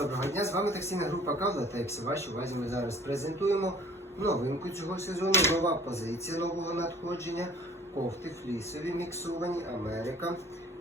доброго дня! З вами текстильна група Кавла та Кавлатекс. Вашій увазі ми зараз презентуємо новинку цього сезону. Нова позиція нового надходження. Кофти флісові, міксовані, Америка.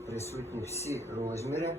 Присутні всі розміри.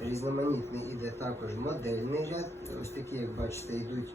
Різноманітний іде також модельний ряд. Ось такі, як бачите, йдуть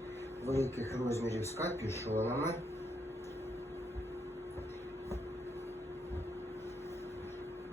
великих розмірів з капюшонами.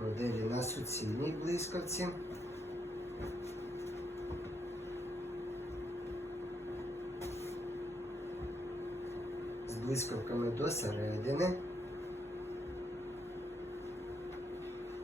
Моделі на суцільній блискавці. З блискавками до середини.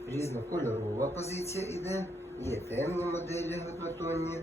Різнокольорова позиція йде. Є темні моделі однотонні.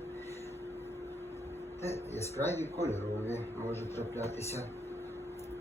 Та яскраві кольорові можуть траплятися.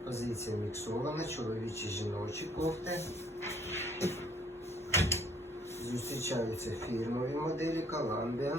Позиція міксована, чоловічі жіночі кофти. Зустрічаються фірмові моделі Columbia.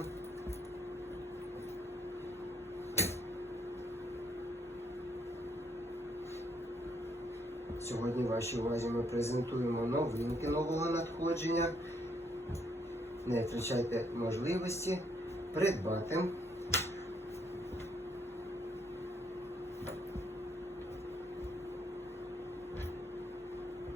Сьогодні вашій увазі ми презентуємо новинки нового надходження. Не втрачайте можливості придбати.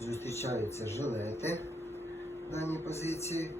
Зустрічаються жилети в даній позиції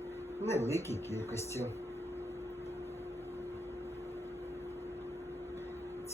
в невеликій кількості.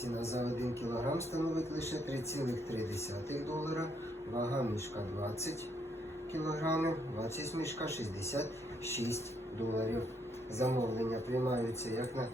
Ціна за 1 кг становить лише 3,3 долара, вага мішка 20 кг, вартість мішка 66 доларів. Замовлення приймаються як на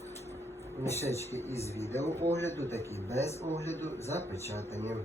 мішечки із відеоогляду, так і без огляду запечатані.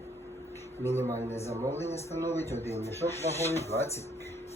Мінімальне замовлення становить один мішок вагою 20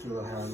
кг.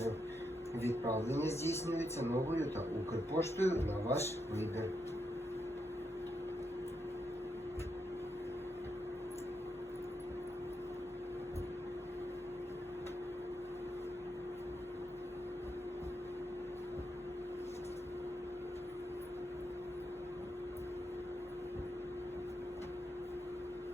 Відправлення здійснюється новою та Укрпоштою на ваш вибір.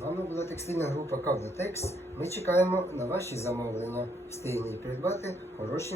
З вами була текстильна група Кавлатекс. Ми чекаємо на ваші замовлення. Встигніть придбати хороші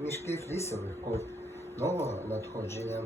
мішки, флісових кофт нового надходження.